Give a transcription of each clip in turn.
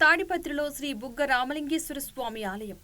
తాడిపత్రిలో శ్రీ బుగ్గ రామలింగేశ్వర స్వామి ఆలయం.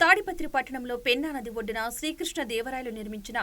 తాడిపత్రి పట్టణంలో పెన్నా నది ఒడ్డున శ్రీకృష్ణ దేవరాయలు నిర్మించిన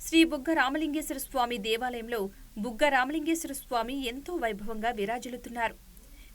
శ్రీ బుగ్గ రామలింగేశ్వర స్వామి దేవాలయంలో బుగ్గ రామలింగేశ్వర స్వామి ఎంతో వైభవంగా విరాజిల్లుతున్నారు.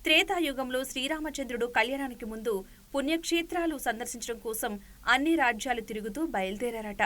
త్రేతాయుగంలో శ్రీరామచంద్రుడు కళ్యాణానికి ముందు పుణ్యక్షేత్రాలు సందర్శించడం కోసం అన్ని రాజ్యాలు తిరుగుతూ బయలుదేరారట.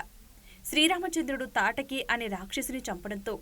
శ్రీరామచంద్రుడు తాటకి అనే రాక్షసుని చంపడంతో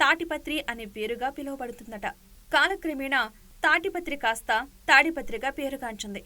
తాటిపత్రి అనే పేరుగా పిలువబడుతుందట. కాలక్రమేణా తాటిపత్రి కాస్త తాడిపత్రిగా పేరుగాంచింది.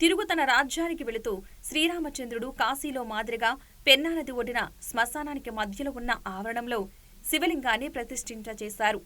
తిరుగు తన రాజ్యానికి వెళుతూ శ్రీరామచంద్రుడు కాశీలో మాదిరిగా పెన్నానది ఒడిన ఒడ్డిన శ్మశానానికి మధ్యలో ఉన్న ఆవరణంలో శివలింగాన్ని ప్రతిష్ఠించ చేశారు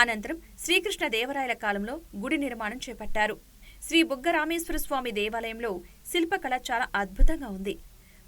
అనంతరం శ్రీకృష్ణ దేవరాయల కాలంలో గుడి నిర్మాణం చేపట్టారు. శ్రీ బుగ్గరామేశ్వర స్వామి దేవాలయంలో శిల్పకళ చాలా అద్భుతంగా ఉంది.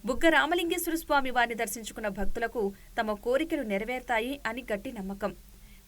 బుగ్గ రామలింగేశ్వర స్వామి వారిని దర్శించుకున్న భక్తులకు తమ కోరికలు నెరవేరుతాయి అని గట్టి నమ్మకం.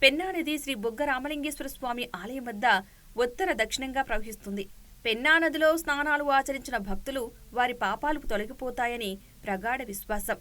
పెన్నా నది శ్రీ బుగ్గ రామలింగేశ్వర స్వామి ఆలయం వద్ద ఉత్తర దక్షిణంగా ప్రవహిస్తుంది. పెన్నా నదిలో స్నానాలు ఆచరించిన భక్తులు వారి పాపాలు తొలగిపోతాయని ప్రగాఢ విశ్వాసం.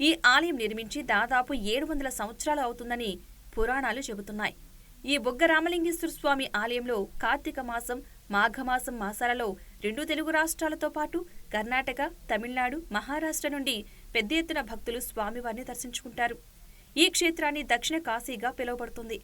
ఈ ఆలయం నిర్మించి దాదాపు ఏడు వందల సంవత్సరాలు అవుతుందని పురాణాలు చెబుతున్నాయి. ఈ బొగ్గ రామలింగేశ్వర స్వామి ఆలయంలో కార్తీక మాసం మాఘమాసం మాసాలలో రెండు తెలుగు రాష్ట్రాలతో పాటు కర్ణాటక తమిళనాడు మహారాష్ట్ర నుండి పెద్ద ఎత్తున భక్తులు స్వామివారిని దర్శించుకుంటారు. ఈ క్షేత్రాన్ని దక్షిణ కాశీగా పిలువబడుతుంది.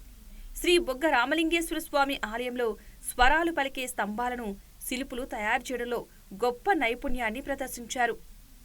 శ్రీ బొగ్గ రామలింగేశ్వర స్వామి ఆలయంలో స్వరాలు పలికే స్తంభాలను శిల్పులు తయారు చేయడంలో గొప్ప నైపుణ్యాన్ని ప్రదర్శించారు.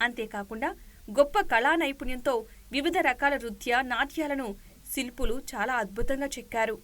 అంతేకాకుండా గొప్ప కళా నైపుణ్యంతో వివిధ రకాల నృత్య నాట్యాలను శిల్పులు చాలా అద్భుతంగా చెక్కారు.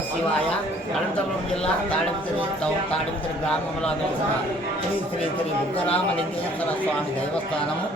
శివాయ అనంతపురం జిల్లా తాడిపత్రి టౌన్ గ్రామంలో వెలిసిన శ్రీ శ్రీ శ్రీ బుగ్గరామలింగేశ్వర స్వామి దేవస్థానము.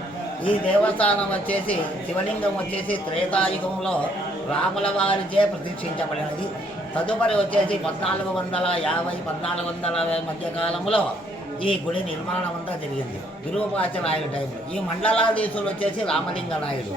ఈ దేవస్థానం వచ్చేసి శివలింగం వచ్చేసి త్రేతాయుగంలో రాముల వారిచే ప్రతీక్షించబడినది. తదుపరి వచ్చేసి పద్నాలుగు వందల యాభై పద్నాలుగు వందల మధ్య కాలంలో ఈ గుడి నిర్మాణం అంతా జరిగింది. విరూపాచరాయుడు టైంలో. ఈ మండలాధీశులు వచ్చేసి రామలింగ నాయుడు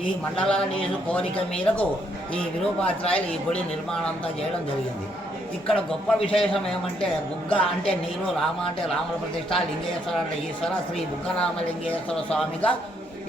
ఈ మండలాధీశు కోరిక మేరకు ఈ విరూపాచరాయులు ఈ గుడి నిర్మాణం అంతా చేయడం జరిగింది. ఇక్కడ గొప్ప విశేషం ఏమంటే బుగ్గ అంటే నీరు రామ అంటే రాముల ప్రతిష్ట లింగేశ్వర అంటే ఈశ్వర శ్రీ బుగ్గ రామలింగేశ్వర స్వామిగా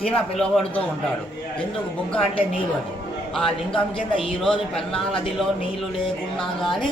ఈయన పిలువబడుతూ ఉంటాడు. ఎందుకు బుగ్గ అంటే నీరు అని? ఆ లింగం కింద ఈరోజు పెన్నా నదిలో నీళ్ళు లేకున్నా కానీ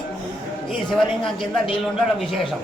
ఈ శివలింగం కింద నీళ్ళు ఉండడం విశేషం.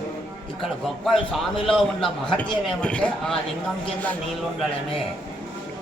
ఇక్కడ గొప్ప స్వామిలో ఉన్న మహత్యం ఏమంటే ఆ లింగం కింద నీళ్ళు ఉండడమే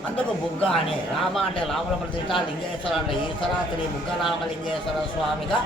అందుకు బుగ్గ అని రామ అంటే రాముల ప్రతిష్ట లింగేశ్వర అంటే ఈశ్వర శ్రీ బుగ్గ రామలింగేశ్వర స్వామిగా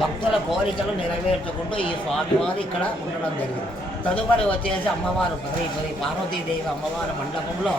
భక్తుల కోరికలు నెరవేర్చుకుంటూ ఈ స్వామివారు ఇక్కడ ఉండడం జరిగింది. తదుపరి వచ్చేసి అమ్మవారు పరి పరి పార్వతీదేవి అమ్మవారి మండపంలో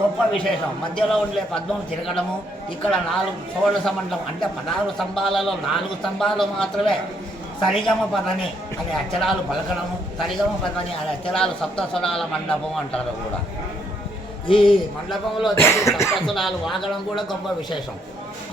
గొప్ప విశేషం. మధ్యలో ఉండే పద్మం తిరగడము ఇక్కడ నాలుగు షోడశ మండపం అంటే పదహారు స్తంభాలలో నాలుగు స్తంభాలు మాత్రమే. సరిగమ పదని అనే అక్షరాలు పలకడము సరిగమ పదని అనే అక్షరాలు సప్తస్వరాల మండపం అంటారు కూడా. ఈ మండపంలో వచ్చేసి వాగడం కూడా గొప్ప విశేషం.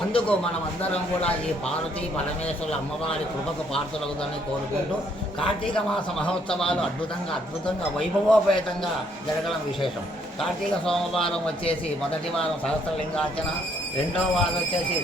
అందుకు మనం అందరం కూడా ఈ పార్వతీ పరమేశ్వరుల అమ్మవారి కృపకు పాత్రలవుదని కోరుకుంటూ కార్తీక మాస మహోత్సవాలు అద్భుతంగా అద్భుతంగా వైభవోపేతంగా జరగడం విశేషం. కార్తీక సోమవారం వచ్చేసి మొదటి వారం సహస్రలింగార్చన రెండో వారం వచ్చేసి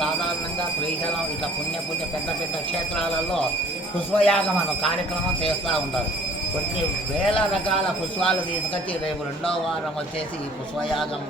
సాధారణంగా శ్రీశైలం ఇట్లా పుణ్య పుణ్య పెద్ద పెద్ద క్షేత్రాలలో పుష్పయాగం అనే కార్యక్రమం చేస్తూ ఉంటారు. కొన్ని వేల రకాల పుష్పాలు తీసుకొచ్చి రేపు రెండో వారం వచ్చేసి ఈ పుష్పయాగం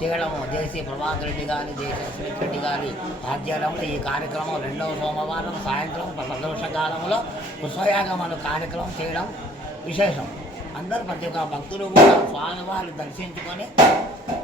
చేయడం దేశీ ప్రభాకర్ రెడ్డి గారి దేశ అశ్విత్ రెడ్డి గారి ఆధ్వర్యంలో ఈ కార్యక్రమం రెండవ సోమవారం సాయంత్రం ప్రదోష కాలంలో పుష్పయాగం అనే కార్యక్రమం చేయడం విశేషం. అందరూ ప్రతి ఒక్క భక్తులు కూడా స్వామివారిని దర్శించుకొని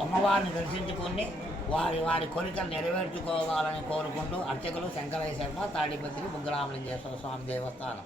అమ్మవారిని దర్శించుకొని వారి వారి కోరికలు నెరవేర్చుకోవాలని కోరుకుంటూ అర్చకులు శంకరయ్య శర్మ తాడిపత్రి బుగ్గరామలింగేశ్వర స్వామి దేవస్థానం.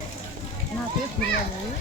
నా పేరు సూర్యాదేవి.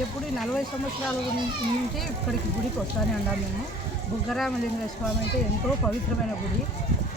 ఎప్పుడు నలభై సంవత్సరాల నుంచి ఇక్కడికి గుడికి వస్తానే ఉన్నాం మేము. బుగ్గరామలింగ స్వామి అంటే ఎంతో పవిత్రమైన గుడి.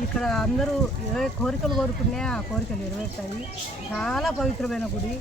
ఇక్కడ అందరూ ఏ కోరికలు కోరుకునే ఆ కోరికలు నెరవేరుతాయి. చాలా పవిత్రమైన గుడి.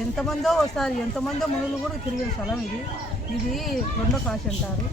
ఎంతమందో వస్తారు ఎంతమందో మునులు కూడా తిరిగిన స్థలం ఇది. ఇది కొండ కాశి అంటారు.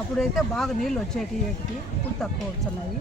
అప్పుడైతే బాగా నీళ్ళు వచ్చేటి ఏటికి ఇప్పుడు తక్కువ వస్తున్నాయి.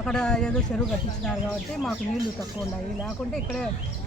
అక్కడ ఏదో చెరువు కట్టించినారు కాబట్టి మాకు నీళ్ళు తక్కువ ఉన్నాయి. లేకుంటే ఇక్కడే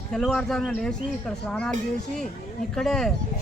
తెల్లవారుజామున లేచి ఇక్కడ స్నానాలు చేసి ఇక్కడే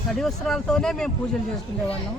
తడి వస్త్రాలతోనే మేము పూజలు చేసుకునేవాళ్ళం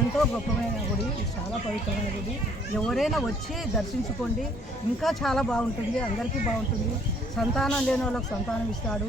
ఎంతో గొప్పమైన గుడి చాలా పవిత్రమైన గుడి. ఎవరైనా వచ్చి దర్శించుకోండి. ఇంకా చాలా బాగుంటుంది. అందరికీ బాగుంటుంది. సంతానం లేని వాళ్ళకి సంతానం ఇస్తాడు.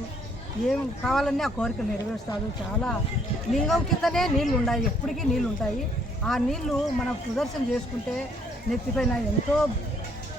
ఏం కావాలని ఆ కోరికలు నెరవేరుస్తాడు. చాలా లింగం కిందనే నీళ్ళు ఉన్నాయి. ఎప్పటికీ నీళ్ళు ఉంటాయి. ఆ నీళ్ళు మనం ప్రదర్శన చేసుకుంటే నెత్తిపైన ఎంతో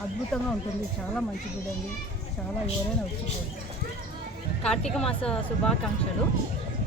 అద్భుతంగా ఉంటుంది. చాలా మంచి గుడి అండి. చాలా ఎవరైనా వచ్చిపోండి కార్తీక మాస శుభాకాంక్షలు.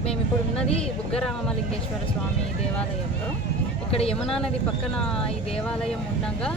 మేము ఇప్పుడు ఉన్నది బుగ్గరామలింగేశ్వర స్వామి దేవాలయంలో. ఇక్కడ యమునా నది పక్కన ఈ దేవాలయం ఉండగా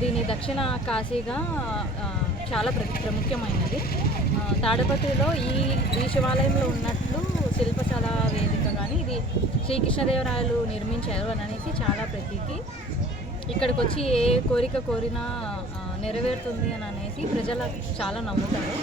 దీని దక్షిణ కాశీగా చాలా ప్ర ప్రముఖమైనది తాడపత్రిలో ఈ ఈ శివాలయంలో ఉన్నట్లు శిల్పశాల వేదిక కానీ ఇది శ్రీకృష్ణదేవరాయలు నిర్మించారు అని అనేసి చాలా ప్రతీతి. ఇక్కడికి వచ్చి ఏ కోరిక కోరినా నెరవేరుతుంది అని అనేసి ప్రజలు చాలా నమ్ముతారు.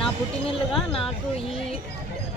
నా పుట్టినిల్లుగా నాకు ఈ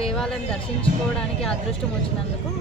దేవాలయం దర్శించుకోవడానికి అదృష్టం వచ్చినందుకు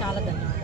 చాలా ధన్యవాదాలు.